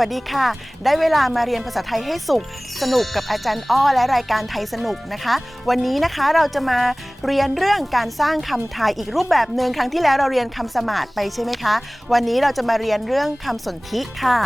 วัสดีค่ะ ได้เวลามาเรียนภาษาไทยให้สุข สนุกกับอาจารย์อ้อและรายการไทยสนุกนะคะ วันนี้นะคะเราจะมาเรียนเรื่องการสร้างคำไทยอีกรูปแบบหนึ่งครั้งที่แล้วเราเรียนคำสมาร์ไปใช่ไหมคะ วันนี้เราจะมาเรียนเรื่องคำสนธิค่ะ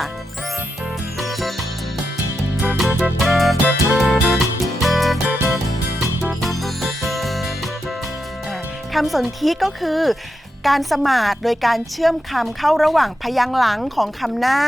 คำสนธิก็คือ การสมาร์ทโดยการเชื่อมคำเข้าระหว่างพยางค์หลังของคำหน้า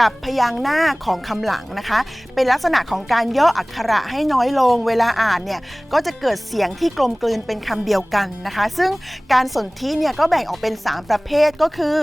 กับพยางค์หน้าของคำหลังนะคะ เป็นลักษณะของการย่ออักขระให้น้อยลง เวลาอ่านเนี่ยก็จะเกิดเสียงที่กลมกลืนเป็นคำเดียวกันนะคะ ซึ่งการสนธิเนี่ยก็แบ่งออกเป็น 3 ประเภทก็คือ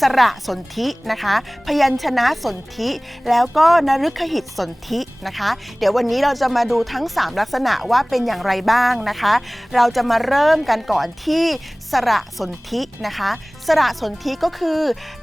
สระสนธินะคะ พยัญชนะสนธิแล้วก็นฤคหิตสนธินะคะ เดี๋ยววันนี้เราจะมาดูทั้ง 3 ลักษณะว่าเป็นอย่างไรบ้างนะคะ เราจะมาเริ่มกันก่อนที่ สระสนธินะคะ สระสนธิก็คือ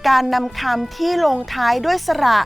การนำคำที่ลงท้ายด้วยสระ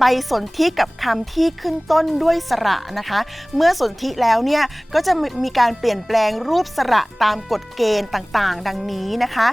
ไปสนธิกับคำที่ขึ้นต้นด้วยสระนะคะ เมื่อสนธิแล้วเนี่ยก็จะมีการเปลี่ยนแปลงรูปสระตามกฎเกณฑ์ต่างๆ ดังนี้นะคะ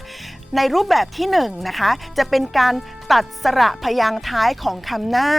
ในรูปแบบที่1นงนะคะจะเป็นการตัดสระพยางท้ายของคำหน้า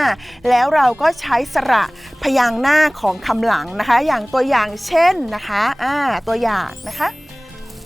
แล้วเราก็ใช้สระพยางหน้าของคำหลังนะคะ อย่างตัวอย่างเช่นนะคะอ่าตัวอย่างนะคะ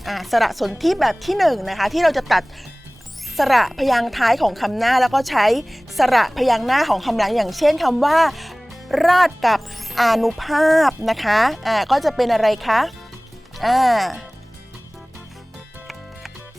อ่าสระสนธิแบบที่1นงนะคะที่เราจะตัดสระพยางค์ท้ายของคำหน้าแล้วก็ใช้สระพยางค์หน้าของคำหลังอย่างเช่นคำว่า ราดกับอนุภาพนะคะอ่าก็จะเป็นอะไรคะอ่า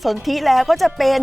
สนธิแล้วก็จะเป็น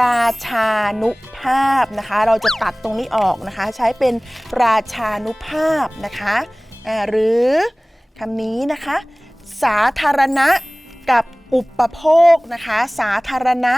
ราชานุภาพนะคะ เราจะตัดตรงนี้ออกนะคะ ใช้เป็นราชานุภาพนะคะอ่าหรือคำนี้นะคะ สาธารณะ กับอุปโภคนะคะ สาธารณะ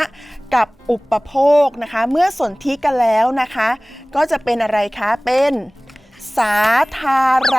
กับอุปโภคนะคะ เมื่อสนธิกันแล้วนะคะ ก็จะเป็นอะไรคะเป็นสาธาร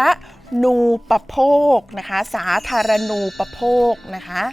ณูปโภคนะคะ สาธารณูปโภคนะคะ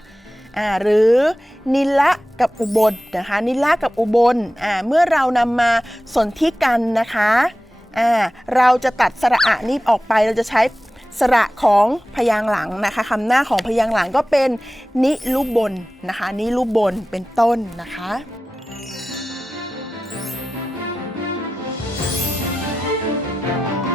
หรือนิละกับอุบลนะคะนิละกับอุบลเมื่อเรานำมาสนธิกันนะคะเราจะตัดสระอะนี้ออกไปเราจะใช้ สระของพยางค์หลังนะคะคำหน้าของพยางค์หลังก็เป็นนิลุบนนะคะนิลุบนเป็นต้นนะคะ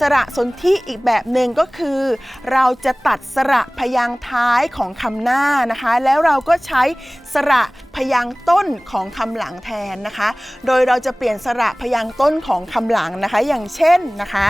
สระสนธิอีกแบบหนึ่งก็คือ เราจะตัดสระพยางค์ท้ายของคำหน้านะคะ แล้วเราก็ใช้สระพยางค์ต้นของคำหลังแทนนะคะ โดยเราจะเปลี่ยนสระพยางค์ต้นของคำหลังนะคะ อย่างเช่นนะคะ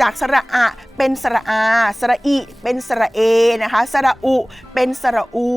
จากสระอะเป็นสระอา สระอิ เป็นสระเอนะคะ สระอุ เป็นสระอู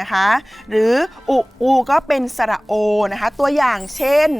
นะคะ หรืออุอูก็เป็นสระโอนะคะ ตัวอย่างเช่น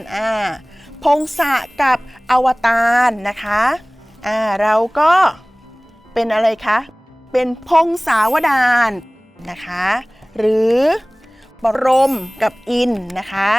พงศะกับอวตารนะคะ อ่าเราก็เป็นอะไรคะ เป็นพงศาวดารนะคะ หรือบรมกับอินนะคะ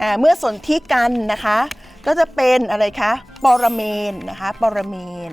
อ่าเมื่อสนธิกันนะคะ ก็จะเป็นอะไรคะปรเมนนะคะปรเมน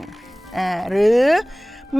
อ่าหรือ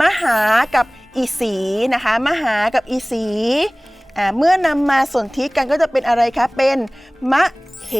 มหากับอีสีนะคะมหากับอีสีเมื่อนำมาสนธิกันก็จะเป็นอะไรคะ เป็นมะเห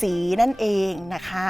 สีนั่นเองนะคะ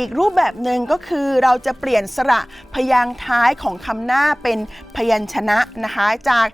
อีกรูปแบบหนึ่งก็คือเราจะเปลี่ยนสระพยางค์ท้ายของคำหน้าเป็นพยัญชนะนะคะจาก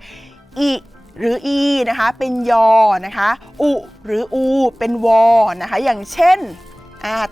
อิหรืออีนะคะเป็นยอนะคะอุหรืออูเป็นวอนะคะอย่างเช่น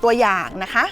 ตัวอย่างนะคะ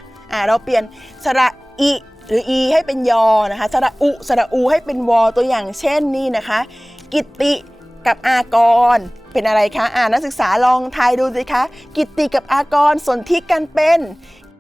เราเปลี่ยนสระอิหรืออีให้เป็นยอนะคะสระอุสระอูให้เป็นวอตัวอย่างเช่นนี่นะคะ กิตติกับอากรเป็นอะไรคะอ่านักศึกษาลองทายดูสิคะ กิตติกับอากรสนธิกันเป็น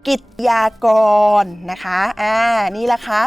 กิตยากรนะคะอ่านี่ละคะ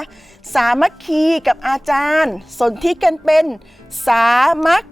สามัคคีกับอาจารย์ สนธิกันเป็นสามัค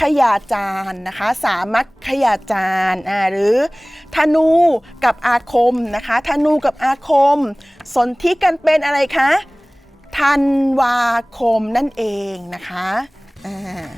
ขยาจารย์นะคะ สามัคขยาจารย์อ่าหรือธนูกับอาคมนะคะธนูกับอาคม สนธิกันเป็นอะไรคะธันวาคมนั่นเองนะคะอ่า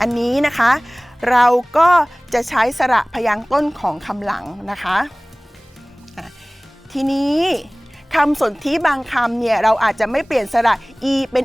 อันนี้นะคะ เราก็จะใช้สระพยางค์ต้นของคำหลังนะคะทีนี้คำสนธิบางคำเนี่ยเราอาจจะไม่เปลี่ยนสระ e เป็น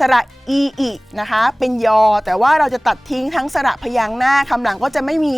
สระ e อีนะคะ เป็นยอ แต่ว่าเราจะตัดทิ้งทั้งสระพยางค์หน้าคำหลังก็จะไม่มี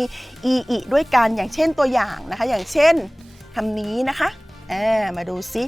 e อีด้วยกันอย่างเช่นตัวอย่างนะคะ อย่างเช่นคำนี้นะคะามาดูซิ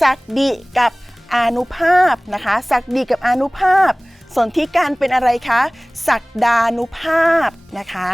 สักดิกับอนุภาพนะคะสักดิกับอนุภาพ ส่วนที่การเป็นอะไรคะศักดานุภาพนะคะ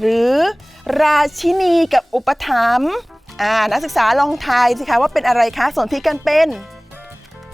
หรือราชินีกับอุปถัมภ์นักศึกษาลองทายสิคะว่าเป็นอะไรคะส่วนที่กันเป็น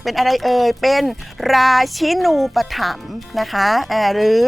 เป็นอะไรเอ่ยเป็นราชินูปถัมภ์นะคะหรือ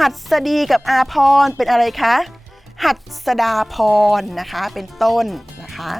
หัดสดีกับอาพรเป็นอะไรคะหัดสดาพรนะคะเป็นต้นนะคะ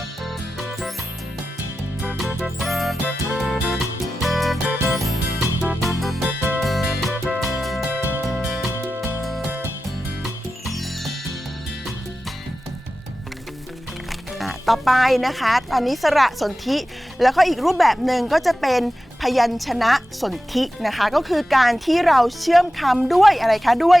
ต่อไปนะคะ ตอนนี้สระสนธิ แล้วก็อีกรูปแบบหนึ่งก็จะเป็นพยัญชนะสนธินะคะ ก็คือการที่เราเชื่อมคำด้วยอะไรคะด้วย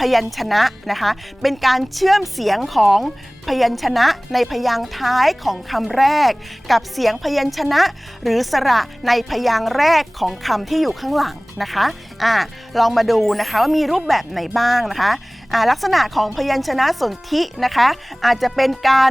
พยัญชนะนะคะ เป็นการเชื่อมเสียงของพยัญชนะในพยางค์ท้ายของคำแรก กับเสียงพยัญชนะ หรือสระในพยางค์แรกของคำที่อยู่ข้างหลังนะคะอ่าลองมาดูนะคะว่ามีรูปแบบไหนบ้างนะคะอ่าลักษณะของพยัญชนะสนธินะคะ อาจจะเป็นการ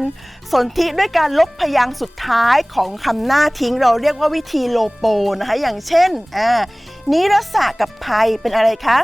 สนธิด้วยการลบพยางค์สุดท้ายของคำหน้าทิ้ง เราเรียกว่าวิธีโลโปนะคะอย่างเช่นอ่านิรศะกับภัยเป็นอะไรคะ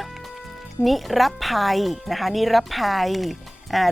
นิรภัยนะคะนิรภัย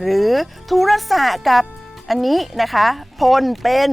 หรือทุรศะกับอันนี้นะคะพลเป็น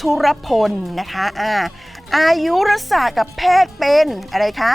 ทุรพลนะคะอ่าอายุรศะกับแพทย์เป็นอะไรคะ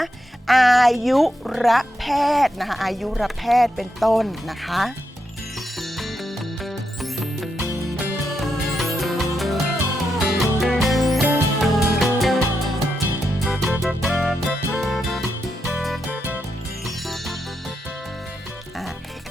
อายุรแพทย์นะคะอายุรแพทย์เป็นต้นนะคะ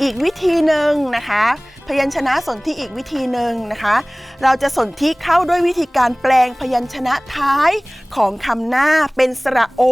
อีกวิธีหนึ่งนะคะ พยัญชนะสนธิอีกวิธีหนึ่งนะคะ เราจะสนธิเข้าด้วยวิธีการแปลงพยัญชนะท้ายของคำหน้าเป็นสระโอ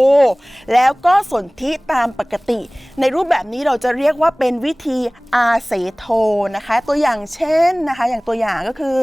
แล้วก็สนธิตามปกติ ในรูปแบบนี้เราจะเรียกว่าเป็นวิธีอาเสโทนะคะ ตัวอย่างเช่นนะคะ อย่างตัวอย่างก็คือ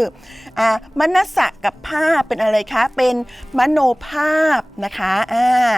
อมนัสสะกับภาพเป็นอะไรคะ เป็นมโนภาพนะคะอ่า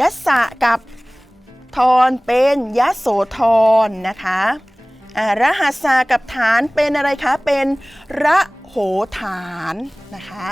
ยัสสะกับ ทรเป็นยะโสธรนะคะรหัสากับฐานเป็นอะไรคะ เป็นระโหฐานนะคะ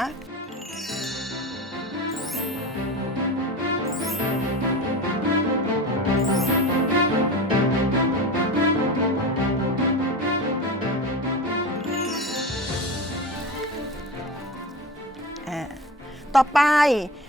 ต่อไป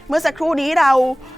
เมื่อสักครู่นี้เรา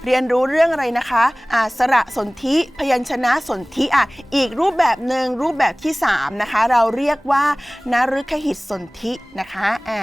เรียนรู้เรื่องอะไรนะคะอ่าสระสนธิพยัญชนะสนธิอะอีกรูปแบบหนึ่งรูปแบบที่ 3 นะคะ เราเรียกว่านฤคหิตสนธินะคะอ่า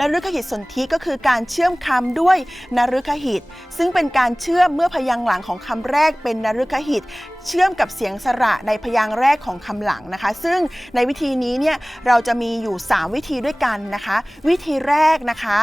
นฤคหิตสนธิก็คือการเชื่อมคำด้วยนฤคหิต ซึ่งเป็นการเชื่อมเมื่อพยางค์หลังของคำแรกเป็นนฤคหิต เชื่อมกับเสียงสระในพยางค์แรกของคำหลังนะคะ ซึ่งในวิธีนี้เนี่ยเราจะมีอยู่ 3 วิธีด้วยกันนะคะ วิธีแรกนะคะ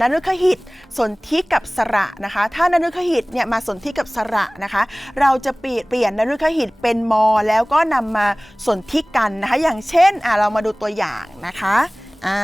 นฤคหิตสนธิกับสระนะคะ ถ้านฤคหิตเนี่ยมาสนธิกับสระนะคะ เราจะเปลี่ยนนฤคหิตเป็นมอ แล้วก็นำมาสนธิกันนะคะ อย่างเช่นอะเรามาดูตัวอย่างนะคะอ่า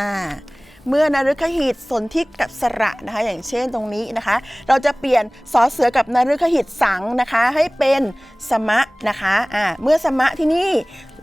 เมื่อนฤคหิตสนธิกับสระนะคะอย่างเช่นตรงนี้นะคะ เราจะเปลี่ยนสอเสือกับนฤคหิตสังนะคะให้เป็นสมะนะคะอ่าเมื่อสมะที่นี่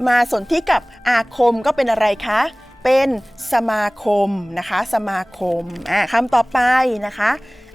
มาสนธิกับอาคมก็เป็นอะไรคะเป็นสมาคมนะคะสมาคมอ่าคำต่อไปนะคะ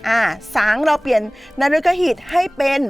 อ่าสังเราเปลี่ยนนฤกหิตให้เป็น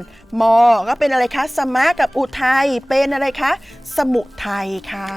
มอ ก็เป็นอะไรคะ สมะกับอุทัยเป็นอะไรคะ สมุทัยค่ะ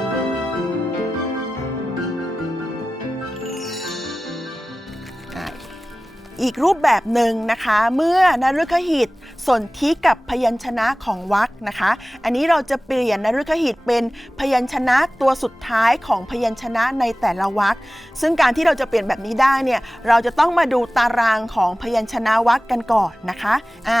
รูปแบบหนึ่งนะคะ เมื่อนฤคหิต สนธิกับพยัญชนะของวรรคนะคะ อันนี้เราจะเปลี่ยนนฤคหิตเป็นพยัญชนะตัวสุดท้ายของพยัญชนะในแต่ละวรรคซึ่งการที่เราจะเปลี่ยนแบบนี้ได้เนี่ยเราจะต้องมาดูตารางของพยัญชนะวรรคกันก่อนนะคะอ่า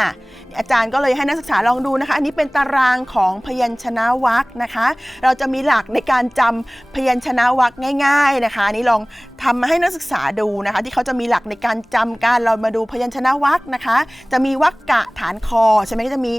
อาจารย์ก็เลยให้นักศึกษาลองดูนะคะ อันนี้เป็นตารางของพยัญชนะวรรคนะคะ เราจะมีหลักในการจำพยัญชนะวรรคง่าย ๆนะคะอันนี้ลองทำมาให้นักศึกษาดูนะคะ ที่เขาจะมีหลักในการจำการเรามาดูพยัญชนะวรรคนะคะ จะมีวรรคกะฐานคอใช่ไหมก็จะมี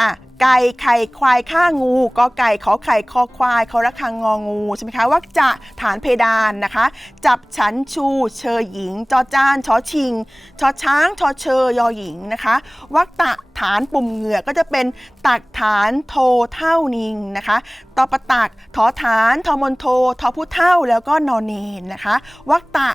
อะไก่ไข่ควายข้างูกอไก่ขอไข่คอควายคอระคังงองูใช่ไหมคะวรรคจะฐานเพดานนะคะ จับฉันชูเชยหญิง จอจานชอชิงชอช้างชอเชยยอหญิงนะคะวรรคตะฐานปุ่มเหงือก็จะเป็นตักฐานโทเท่านิงนะคะตอประตักทอฐานทอมนโททอผู้เท่าแล้วก็นอนเนนนะคะวรรคตะ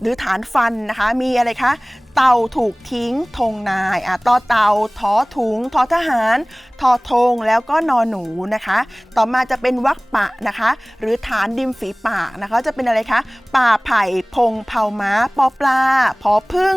หรือฐานฟันนะคะ มีอะไรคะ เต่าถูกทิ้งธงนายอะต่อเต่าทอถุงทอทหารทอธงแล้วก็นอหนูนะคะ ต่อมาจะเป็นวักปะนะคะ หรือฐานดิมฝีปากนะคะ จะเป็นอะไรคะ ป่าไผ่พงเผาม้าปอปลาพอพึ่ง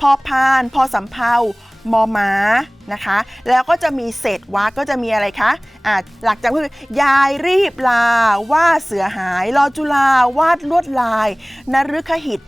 พอพานพอสำเภามอม้านะคะ แล้วก็จะมีเศษวักก็จะมีอะไรคะอะหลักจากคือยายรีบลา ว่าเสือหายรอจุลาวาดลวดลายนฤคหิต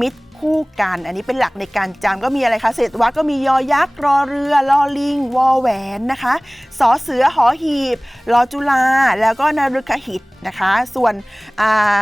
มิตรคู่กัน อันนี้เป็นหลักในการจำก็มีอะไรคะเศษวักก็มียอยักษ์รอเรือลอลิงวอแหวนนะคะสอเสือหอหีบรอจุลาแล้วก็นฤคหิตนะคะ ส่วนอ่า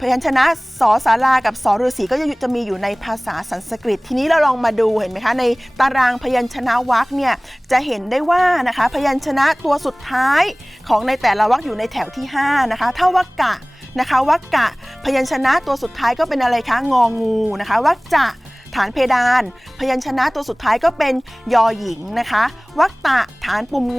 พยัญชนะสอสารากับสอฤาษีก็จะจะมีอยู่ในภาษาสันสกฤต ทีนี้เราลองมาดูเห็นไหมคะ ในตารางพยัญชนะวรรคเนี่ยจะเห็นได้ว่านะคะ พยัญชนะตัวสุดท้ายของในแต่ละวรรคอยู่ในแถวที่ 5 นะคะ ถ้าวัคกะนะคะวัคกะ พยัญชนะตัวสุดท้ายก็เป็นอะไรคะงองูนะคะวัคจะ ฐานเพดาน พยัญชนะตัวสุดท้ายก็เป็นยอหญิงนะคะวักตะฐานปุ่มเห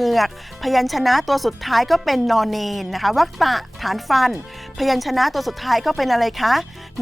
งือก พยัญชนะตัวสุดท้ายก็เป็นนอนเนนนะคะวักตะฐานฟัน พยัญชนะตัวสุดท้ายก็เป็นอะไรคะ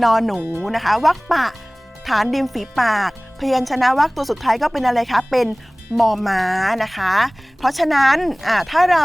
นอหนูนะคะวักปะ ฐานดิมฝีปาก พยัญชนะวรรคตัวสุดท้ายก็เป็นอะไรคะเป็นมอม้านะคะ เพราะฉะนั้นถ้าเรา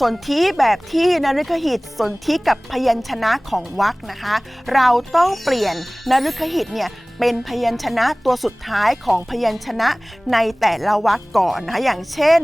สนธิแบบที่นฤคหิตสนธิกับพยัญชนะของวรรคนะคะ เราต้องเปลี่ยนนฤคหิตเนี่ยเป็นพยัญชนะตัวสุดท้ายของพยัญชนะในแต่ละวรรคก่อนนะคะอย่างเช่น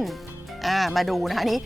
ามาดูนะคะนี้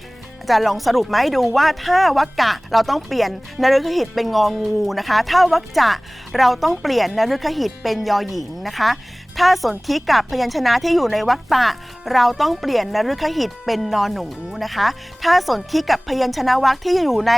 จารย์ลองสรุปมาให้ดูว่าถ้าวักกะเราต้องเปลี่ยนนฤคหิตเป็นงองูนะคะ ถ้าวักจะเราต้องเปลี่ยนนฤคหิตเป็นยอหญิงนะคะ ถ้าสนธิกับพยัญชนะที่อยู่ในวรรคตะ เราต้องเปลี่ยนนฤคหิตเป็นนอหนูนะคะ ถ้าสนธิกับพยัญชนะวรรคที่อยู่ใน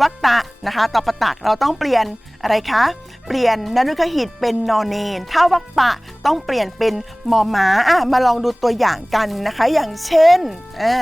วรรคตะนะคะต่อประตักเราต้องเปลี่ยนอะไรคะ เปลี่ยนนฤคหิตเป็นนอเนน ถ้าวรรคปะต้องเปลี่ยนเป็นมอม้าอะมาลองดูตัวอย่างกันนะคะ อย่างเช่นอ่า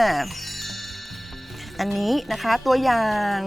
อันนี้นะคะตัวอย่าง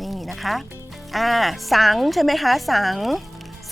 นี่นะคะ อ่าสังใช่ไหมคะสัง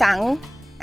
สัง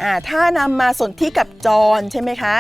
อ่าถ้านำมาสนที่กับจรใช่ไหมคะ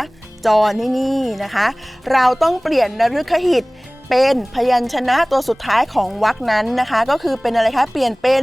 จรนี่นี่นะคะ เราต้องเปลี่ยนนฤคหิตเป็นพยัญชนะตัวสุดท้ายของวรรคนั้นนะคะ ก็คือเป็นอะไรคะเปลี่ยนเป็น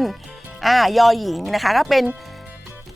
อ่ายอหญิงนะคะก็เป็น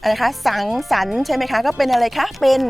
อะไรคะสังสรรใช่ไหมคะก็เป็นอะไรคะเป็น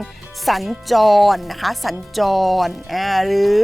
สัญจรนะคะ สัญจรอ่าหรือ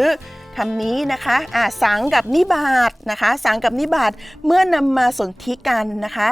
คำนี้นะคะอ่าสังกับนิบาตนะคะ สังกับนิบาตเมื่อนำมาสนธิกันนะคะ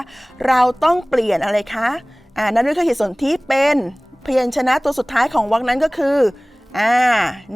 เราต้องเปลี่ยนอะไรคะอ่านั้นฤคหิตสนธิเป็นเพยัญชนะตัวสุดท้ายของวรรคนั้นก็คืออ่า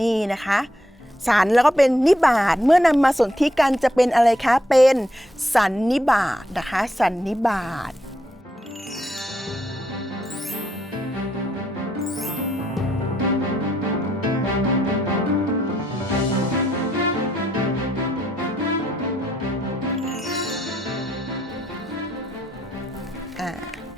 นี่นะคะสันแล้วก็เป็นนิบาตเมื่อนำมาสนธิกันจะเป็นอะไรคะเป็นสันนิบาตนะคะ สันนิบาต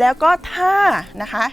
แล้วก็ถ้านะคะ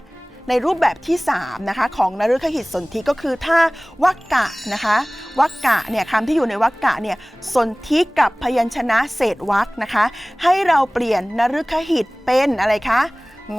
ในรูปแบบที่3นะคะของนฤคหิตสนธิก็คือถ้าวักกะนะคะวักกะเนี่ยคำที่อยู่ในวักกะเนี่ยสนธิกับพยัญชนะเศษวรรคนะคะ ให้เราเปลี่ยนนฤคหิตเป็นอะไรคะ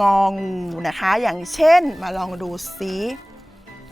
งองูนะคะ อย่างเช่นมาลองดูซิ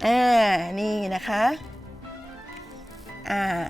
อ่านี่นะคะอ่า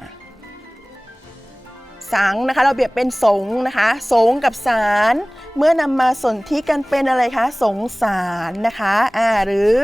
สังนะคะ เราเปรียบเป็นสงนะคะ สงกับสาร เมื่อนำมาสนธิกันเป็นอะไรคะ สงสารนะคะอ่าหรือ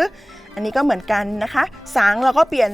อันนี้ก็เหมือนกันนะคะ สังเราก็เปลี่ยน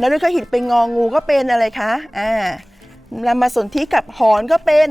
นฤกหิตเป็นงองูก็เป็นอะไรคะอ่านำมาสนธิกับหอนก็เป็น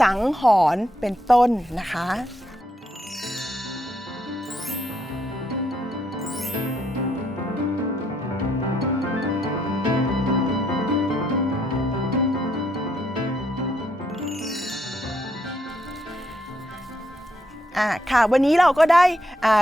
สังหอนเป็นต้นนะคะ อ่าค่ะวันนี้เราก็ได้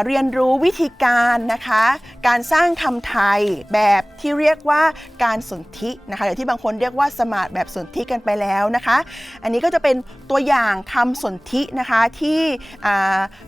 เรียนรู้วิธีการนะคะ การสร้างคำไทยแบบที่เรียกว่าการสนธินะคะหรือที่บางคนเรียกว่าสมาร์ทแบบสนธิกันไปแล้วนะคะ อันนี้ก็จะเป็นตัวอย่างคำสนธินะคะที่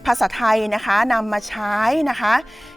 ภาษาไทยนะคะนำมาใช้นะคะ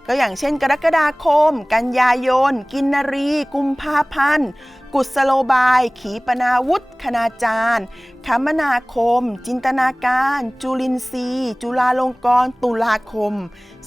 ก็อย่างเช่น กรกฎาคม กันยายน กินนรี กุมภาพันธ์ กุศโลบาย ขีปนาวุธ คณาจารย์คมนาคม จินตนาการ จุลินทรีย์ จุฬาลงกรณ์ตุลาคม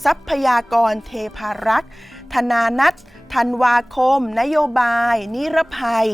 ทรัพยากรเทพารักษ์ ธนานัทธันวาคม นโยบาย นิรภัย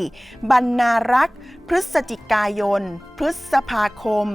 บรรณารักษ์ พฤศจิกายน พฤษภาคม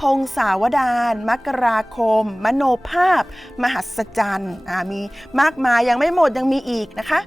พงศาวดาร มกราคม มโนภาพ มหัศจรรย์มีมากมายยังไม่หมดยังมีอีกนะคะ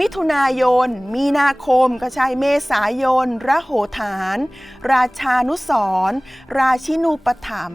มิถุนายน มีนาคมก็ใช่เมษายน ระโหฐาน ราชานุสรราชินูปถัม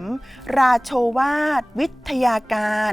ราโชวาท วิทยาการ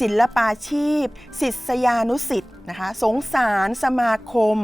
ศิลปาชีพ ศิษยานุสิทธ์นะคะ สงสารสมาคม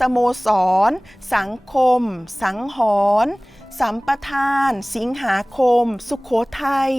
สโมสร สังคม สังหรณ์สัมปทาน สิงหาคม สุขโขทัย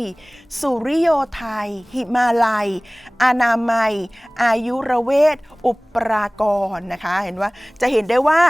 สุริโยไทย หิมาลัย อานามัย อายุรเวท อุปรากรนะคะ เห็นว่าจะเห็นได้ว่า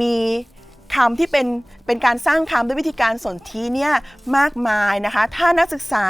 มี คำที่เป็นเป็นการสร้างคำด้วยวิธีการสนธิเนี่ยมากมายนะคะ ถ้านักศึกษา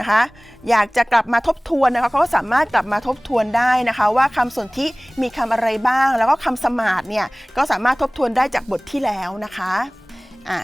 นะคะอยากจะกลับมาทบทวนนะคะเขาก็สามารถกลับมาทบทวนได้นะคะ ว่าคำสนธิมีคำอะไรบ้าง แล้วก็คำสมาร์ทเนี่ยก็สามารถทบทวนได้จากบทที่แล้วนะคะอะ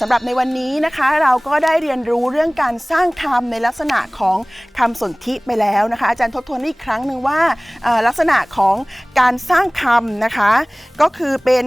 สำหรับในวันนี้นะคะ เราก็ได้เรียนรู้เรื่องการสร้างคำในลักษณะของคำสนธิไปแล้วนะคะ อาจารย์ทบทวนอีกครั้งหนึ่งว่าลักษณะของการสร้างคำนะคะ ก็คือเป็น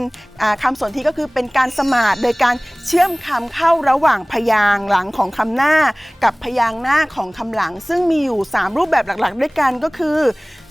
คำสนธิก็คือเป็นการสมาร์ทโดยการเชื่อมคำเข้าระหว่างพยางหลังของคำหน้า กับพยางหน้าของคำหลัง ซึ่งมีอยู่ 3 รูปแบบหลักๆ ด้วยกันก็คือ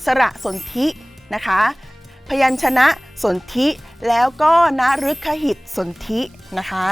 สระสนธินะคะ พยัญชนะสนธิแล้วก็นฤคหิตสนธินะคะ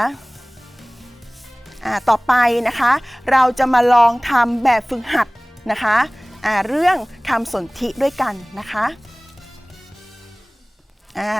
ต่อไปนะคะ เราจะมาลองทำแบบฝึกหัดนะคะเรื่องคำสนธิด้วยกันนะคะ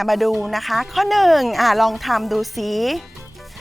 มาดูนะคะ ข้อหนึ่งอลองทำดูสิ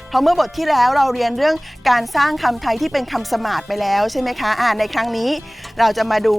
เพราะเมื่อบทที่แล้วเราเรียนเรื่องการสร้างคำไทยที่เป็นคำสมาร์ทไปแล้วใช่ไหมคะะในครั้งนี้เราจะมาดู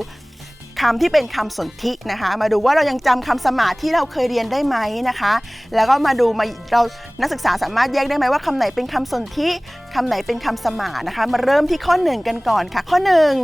คำที่เป็นคำสนธินะคะ มาดูว่าเรายังจำคำสมาที่เราเคยเรียนได้ไหมนะคะ แล้วก็มาดูมาเรานักศึกษาสามารถแยกได้ไหมว่าคำไหนเป็นคำสนธิคำไหนเป็นคำสมานะคะ มาเริ่มที่ข้อ 1 กันก่อนค่ะ ข้อ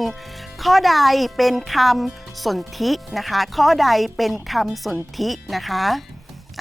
1 ข้อใดเป็นคำสนธินะคะ ข้อใดเป็นคำสนธินะคะ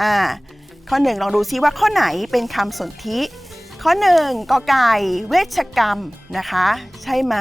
อ่าข้อ 1 ลองดูซิว่าข้อไหนเป็นคำสนธิข้อ 1กอไก่เวชกรรมนะคะ ใช่ไหม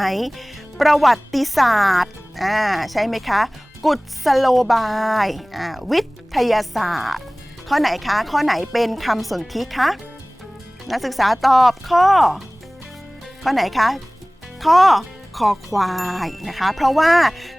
ประวัติศาสตร์ อ่าใช่ไหมคะ กุศโลบายอ่าวิทยาศาสตร์ ข้อไหนคะ ข้อไหนเป็นคำสนธิคะ นักศึกษาตอบข้อ ข้อไหนคะ ข้อคอควายนะคะ เพราะว่า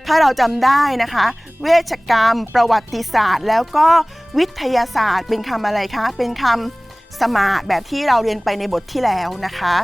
ถ้าเราจำได้นะคะ เวชกรรม ประวัติศาสตร์ แล้วก็วิทยาศาสตร์เป็นคำอะไรคะ เป็นคำสมาร์ทแบบที่เราเรียนไปในบทที่แล้วนะคะ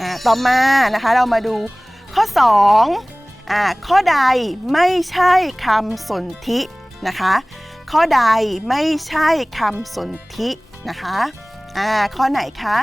อ่าต่อมานะคะเรามาดูข้อ2อ่าข้อใดไม่ใช่คำสนธินะคะ ข้อใดไม่ใช่คำสนธินะคะอ่าข้อไหนคะ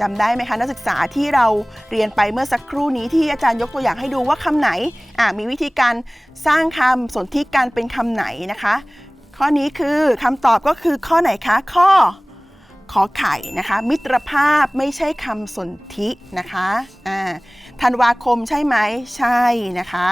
จำได้ไหมคะนักศึกษาที่เราเรียนไปเมื่อสักครู่นี้ที่อาจารย์ยกตัวอย่างให้ดูว่าคำไหนมีวิธีการสร้างคำสนธิกันเป็นคำไหนนะคะ ข้อนี้คือคำตอบก็คือข้อไหนคะ ข้อ ขอไข่นะคะ มิตรภาพไม่ใช่คำสนธินะคะอ่าธันวาคมใช่ไหมใช่นะคะ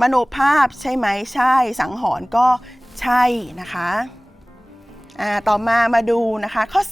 มโนภาพใช่ไหมใช่ สังหรณ์ก็ใช่นะคะอ่าต่อมามาดูนะคะ ข้อ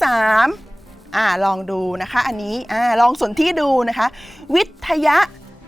3อ่าลองดูนะคะ อันนี้อ่าลองสนธิดูนะคะ วิทยะ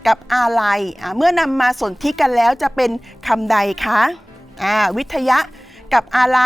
กับอะไรอ่าเมื่อนำมาสนธิกันแล้วจะเป็นคำใดคะอ่าวิทยะกับอะไร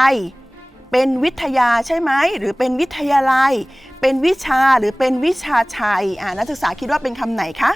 เป็นวิทยาใช่ไหมหรือเป็นวิทยาลัย เป็นวิชาหรือเป็นวิชาชัยอ่านักศึกษาคิดว่าเป็นคำไหนคะ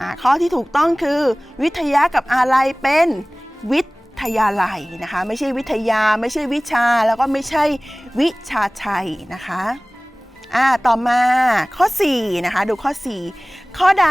อ่าข้อที่ถูกต้องคือวิทยากับอะไรเป็นวิทยาลัยนะคะไม่ใช่วิทยาไม่ใช่วิชาแล้วก็ไม่ใช่วิชาชัยนะคะอ่าต่อมาข้อ4นะคะดูข้อ 4 ข้อใด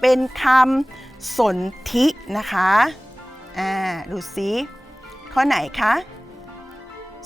เป็นคำสนธินะคะอ่าดูซิข้อไหนคะ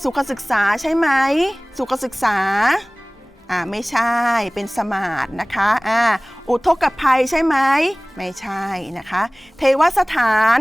สุขศึกษาใช่ไหม สุขศึกษา อ่าไม่ใช่ เป็นสมาร์ทนะคะ อ่า อุทกภัยใช่ไหม ไม่ใช่นะคะ เทวสถาน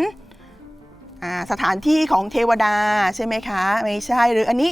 อ่า สถานที่ของเทวดาใช่ไหมคะ ไม่ใช่ หรืออันนี้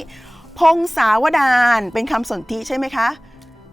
พงศาวดาร เป็นคำสนธิใช่ไหมคะ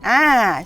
อ่า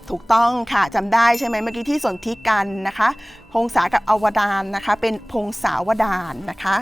ถูกต้องค่ะจำได้ใช่ไหมเมื่อกี้ที่สนธิกันนะคะ พงศากับอวดารนะคะ เป็นพงศาวดารนะคะ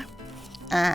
อ่า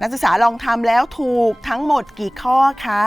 นักศึกษาลองทำแล้วถูกทั้งหมดกี่ข้อคะ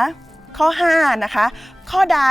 ข้อ 5 นะคะ ข้อใด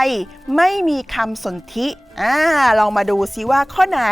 ไม่มีคำสนธิอ่าลองมาดูซิว่าข้อไหน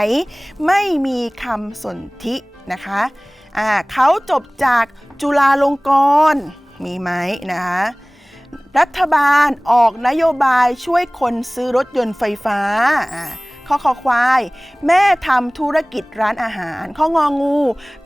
ไม่มีคำสนธินะคะอ่าเขาจบจากจุฬาลงกรณ์มีไหมนะคะรัฐบาลออกนโยบายช่วยคนซื้อรถยนต์ไฟฟ้าอ่า ข้อคอควาย แม่ทำธุรกิจร้านอาหาร ข้ององู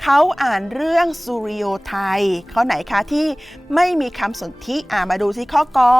เขาอ่านเรื่องสุริโยไทย ข้อไหนคะที่ไม่มีคำสนธิอ่ามาดูซิข้อกอ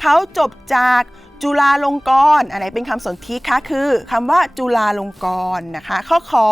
เขาจบจากจุฬาลงกรณ์อันไหนเป็นคำสนธิคะคือคำว่าจุฬาลงกรณ์นะคะ ข้อขอ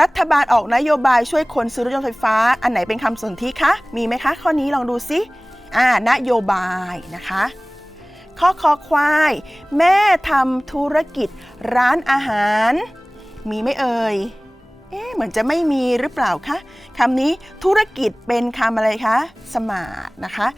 รัฐบาลออกนโยบายช่วยคนซื้อรถยนต์ไฟฟ้า อันไหนเป็นคำสนธิคะ มีไหมคะ ข้อนี้ลองดูซิอ่านโยบายนะคะ ข้อคอควาย แม่ทำธุรกิจร้านอาหาร มีไม่เอ่ยเอ๊ะเหมือนจะไม่มีหรือเปล่าคะคำนี้ธุรกิจเป็นคำอะไรคะ สมาร์ทนะคะ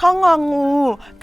ข้ององู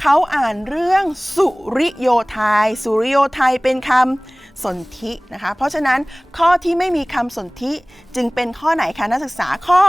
เขาอ่านเรื่องสุริโยไทย สุริโยไทยเป็นคำสนธินะคะ เพราะฉะนั้นข้อที่ไม่มีคำสนธิจึงเป็นข้อไหนคะนักศึกษาข้อ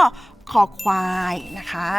คอควายนะคะ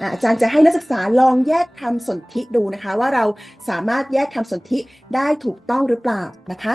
อาจารย์จะให้นักศึกษาลองแยกคำสนธิดูนะคะ ว่าเราสามารถแยกคำสนธิได้ถูกต้องหรือเปล่านะคะ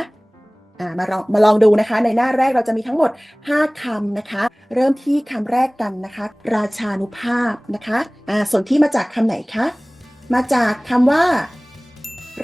มาลองมาลองดูนะคะ ในหน้าแรกเราจะมีทั้งหมด 5คำนะคะ เริ่มที่คำแรกกันนะคะ ราชานุภาพนะคะอ่าสนธิมาจากคำไหนคะมาจากคำว่า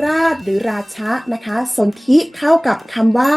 ราชหรือราชะนะคะ สนธิเข้ากับคำว่า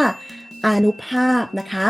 อนุภาพนะคะ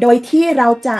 โดยที่เราจะ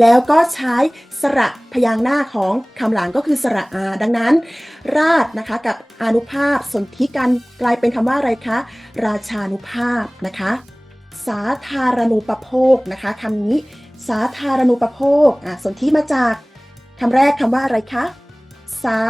แล้วก็ใช้สระพยางหน้าของคำหลังก็คือสระอา ดังนั้น ราชนะคะกับอนุภาพสนธิกันกลายเป็นคำว่าอะไรคะ ราชานุภาพนะคะ สาธารณูปโภคนะคะคำนี้ สาธารณูปโภคอะสนธิมาจากคำแรกคำว่าอะไรคะ สา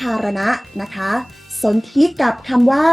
ธารณะนะคะ สนธิกับคำว่า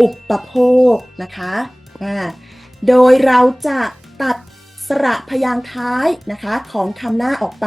อุปโภคนะคะอ่า โดยเราจะตัดสระพยางค์ท้ายนะคะของคำหน้าออกไป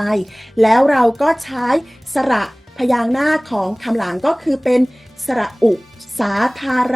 แล้วเราก็ใช้สระพยางค์หน้าของคำหลังก็คือเป็นสระอุสาธาร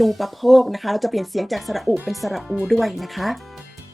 ณูปโภคนะคะ เราจะเปลี่ยนเสียงจากสระอุเป็นสระอูด้วยนะคะ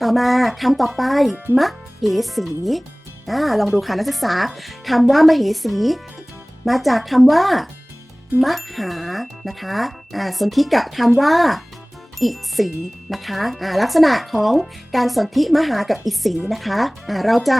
ต่อมาคำต่อไป มะเหสีอ่าลองดูค่ะนักศึกษาคำว่ามเหสี มาจากคำว่า มหานะคะอ่าสนธิกับคำว่า อิสีนะคะอ่าลักษณะของการสนธิมหากับอิสีนะคะอ่าเราจะ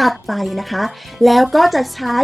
ตัดไปนะคะ แล้วก็จะใช้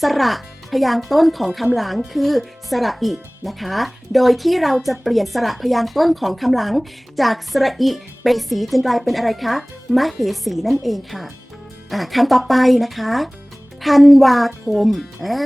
สระพยางต้นของคำหลังคือสระอินะคะ โดยที่เราจะเปลี่ยนสระพยางต้นของคำหลัง จากสระอิเป็นสีจึงกลายเป็นอะไรคะมเหสีนั่นเองค่ะอ่าคำต่อไปนะคะธันวาคมอ่า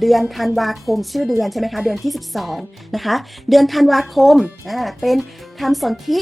เดือนธันวาคมชื่อเดือนใช่ไหมคะ เดือนที่ 12 นะคะ เดือนธันวาคมอ่าเป็นคำสนธิ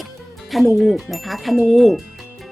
ธนูนะคะธนู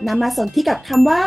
นำมาสนธิกับคำว่า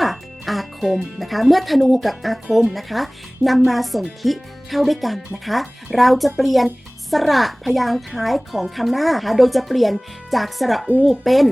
อาคมนะคะ เมื่อธนูกับอาคมนะคะนำมาสนธิเข้าด้วยกันนะคะ เราจะเปลี่ยนสระพยางค์ท้ายของคำหน้าะคะโดยจะเปลี่ยนจากสระอูเป็น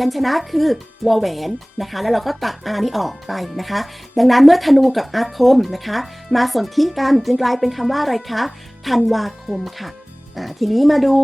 ยัญชนะคือวอแหวนนะคะ แล้วเราก็ตัดอานี้ออกไปนะคะ ดังนั้นเมื่อธนูกับอาคมนะคะ มาสนธิกันจึงกลายเป็นคำว่าอะไรคะธันวาคมค่ะอ่าทีนี้มาดู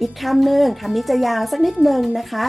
อีกคำหนึ่งคำนี้จะยาวสักนิดหนึ่งนะคะ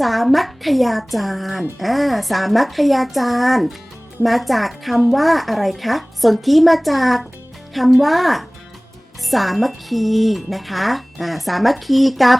สามัคคยาจารย์อ่าสามัคคยาจารย์ มาจากคำว่าอะไรคะสนธิมาจากคำว่า สามัคคีนะคะอ่าสามัคคีกับ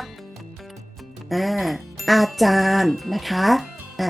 อ่า อาจารย์นะคะ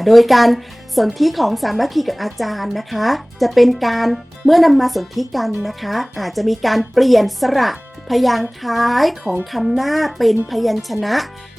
โดยการสนธิของสามัคคีกับอาจารย์นะคะ จะเป็นการเมื่อนำมาสนธิกันนะคะ อาจจะมีการเปลี่ยนสระพยางท้ายของคำหน้าเป็นพยัญชนะ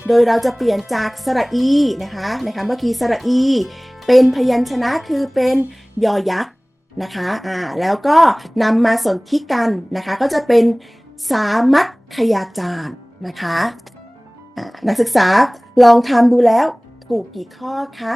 โดยเราจะเปลี่ยนจากสระอีนะคะในคำเมื่อกี้สระอี เป็นพยัญชนะคือเป็นยอยักษ์นะคะอ่าแล้วก็นำมาสนธิกันนะคะ ก็จะเป็นสามัคคยาจารย์นะคะ นักศึกษาลองทำดูแล้วถูกกี่ข้อคะ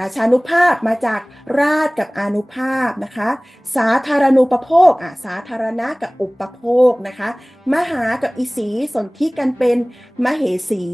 ราชานุภาพมาจากราชกับอนุภาพนะคะ สาธารณูปโภคอะสาธารณะกับอุปโภคนะคะ มหากับอีสีสนธิกันเป็นมเหสี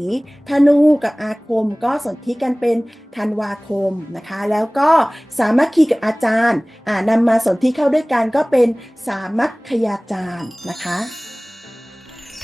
ธนูกับอาคม ก็สนธิกันเป็นธันวาคมนะคะ แล้วก็สามัคคีกับอาจารย์อ่านำมาสนธิเข้าด้วยกันก็เป็นสามัคคยาจารย์นะคะ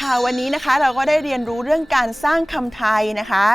ค่ะวันนี้นะคะเราก็ได้เรียนรู้เรื่องการสร้างคำไทยนะคะ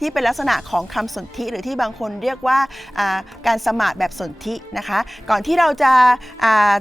ที่เป็นลักษณะของคำสนธิหรือที่บางคนเรียกว่าอ่าการสมาธิแบบสนธินะคะ ก่อนที่เราจะอ่า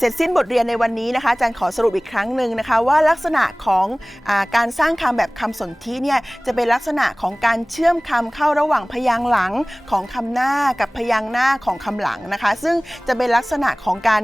เสร็จสิ้นบทเรียนในวันนี้นะคะอาจารย์ขอสรุปอีกครั้งหนึ่งนะคะว่าลักษณะของอาการสร้างคำแบบคำสนธิเนี่ยจะเป็นลักษณะของการเชื่อมคำเข้าระหว่างพยางค์หลังของคำหน้ากับพยางค์หน้าของคำหลังนะคะ ซึ่งจะเป็นลักษณะของการ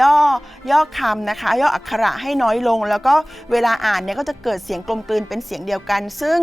ย่อย่อคำนะคะ ย่ออักขระให้น้อยลง แล้วก็เวลาอ่านเนี่ยก็จะเกิดเสียงกลมกลืนเป็นเสียงเดียวกัน ซึ่ง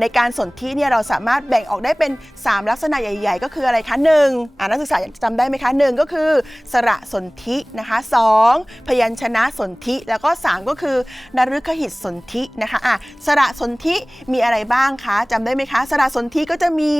ในการสนธิเนี่ยเราสามารถแบ่งออกได้เป็น 3 ลักษณะใหญ่ ๆ ก็คืออะไรคะหนึ่งนักศึกษาจำได้ไหมคะหนึ่งก็คือสระสนธินะคะสองพยัญชนะสนธิแล้วก็ 3 ก็คือนฤคหิตสนธินะคะอะสระสนธิมีอะไรบ้างคะจำได้ไหมคะ สระสนธิก็จะมี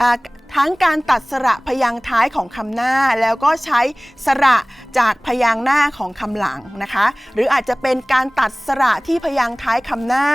อ่า ทั้งการตัดสระพยางท้ายของคำหน้า แล้วก็ใช้สระจากพยางหน้าของคำหลังนะคะ หรืออาจจะเป็นการตัดสระที่พยางท้ายคำหน้า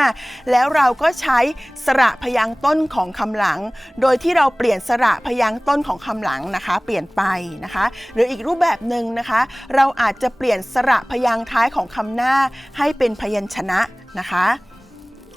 แล้วเราก็ใช้สระพยางต้นของคำหลัง โดยที่เราเปลี่ยนสระพยางต้นของคำหลังนะคะ เปลี่ยนไปนะคะ หรืออีกรูปแบบหนึ่งนะคะ เราอาจจะเปลี่ยนสระพยางท้ายของคำหน้าให้เป็นพยัญชนะนะคะ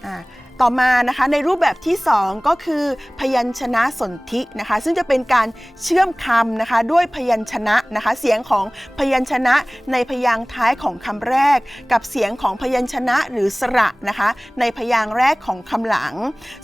อ่า ต่อมานะคะในรูปแบบที่ 2 ก็คือ พยัญชนะสนธินะคะ ซึ่งจะเป็นการเชื่อมคำนะคะด้วยพยัญชนะนะคะ เสียงของพยัญชนะในพยางค์ท้ายของคำแรก กับเสียงของพยัญชนะหรือสระนะคะ ในพยางค์แรกของคำหลัง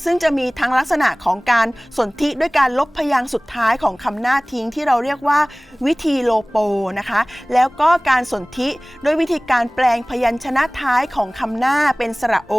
ซึ่งจะมีทั้งลักษณะของการสนธิด้วยการลบพยางค์สุดท้ายของคำหน้าทิ้งที่เราเรียกว่าวิธีโลโปนะคะ แล้วก็การสนธิด้วยวิธีการแปลงพยัญชนะท้ายของคำหน้าเป็นสระโอ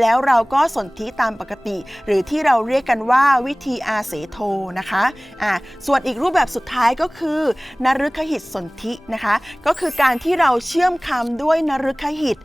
แล้วเราก็สนธิตามปกติ หรือที่เราเรียกกันว่าวิธีอาเสโทนะคะอ่าส่วนอีกรูปแบบสุดท้ายก็คือนฤคหิตสนธินะคะ ก็คือการที่เราเชื่อมคำด้วยนฤคหิต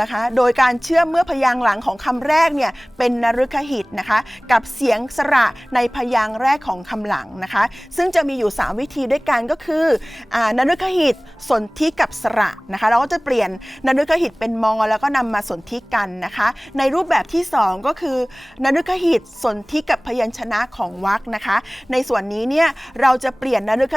นะคะ โดยการเชื่อมเมื่อพยางค์หลังของคำแรกเนี่ยเป็นนฤคหิตนะคะ กับเสียงสระในพยางค์แรกของคำหลังนะคะ ซึ่งจะมีอยู่ 3 วิธีด้วยกันก็คืออานฤคหิตสนธิกับสระนะคะ เราก็จะเปลี่ยนนฤคหิตเป็นมอแล้วก็นำมาสนธิกันนะคะ ในรูปแบบที่ 2ก็คือนฤคหิตสนธิกับพยัญชนะของวรรคนะคะ ในส่วนนี้เนี่ยเราจะเปลี่ยนนฤค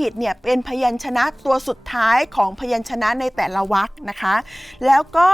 หิตเนี่ยเป็นพยัญชนะตัวสุดท้ายของพยัญชนะในแต่ละวรรคนะคะ แล้วก็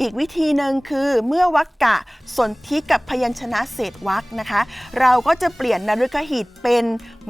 อีกวิธีหนึ่งคือเมื่อวรรคกะสนธิกับพยัญชนะเศษวรรคนะคะ เราก็จะเปลี่ยนนฤคหิตเป็น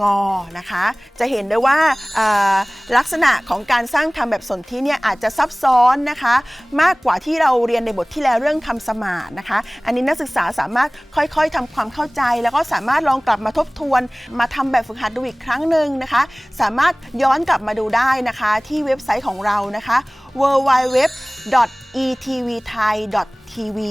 งอนะคะ จะเห็นได้ว่าอ่าลักษณะของการสร้างคำแบบสนธิเนี่ยอาจจะซับซ้อนนะคะ มากกว่าที่เราเรียนในบทที่แล้วเรื่องคำสมานนะคะ อันนี้นักศึกษาสามารถค่อยๆทำความเข้าใจ แล้วก็สามารถลองกลับมาทบทวน มาทำแบบฝึกหัดดูอีกครั้งหนึ่งนะคะ สามารถย้อนกลับมาดูได้นะคะ ที่เว็บไซต์ของเรานะคะ www.etvthai.tv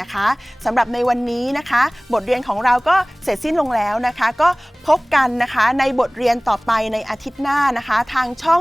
นะคะสำหรับในวันนี้นะคะ บทเรียนของเราก็เสร็จสิ้นลงแล้วนะคะ ก็พบกันนะคะในบทเรียนต่อไปในอาทิตย์หน้านะคะ ทางช่อง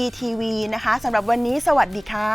ETV นะคะสำหรับวันนี้สวัสดีค่ะ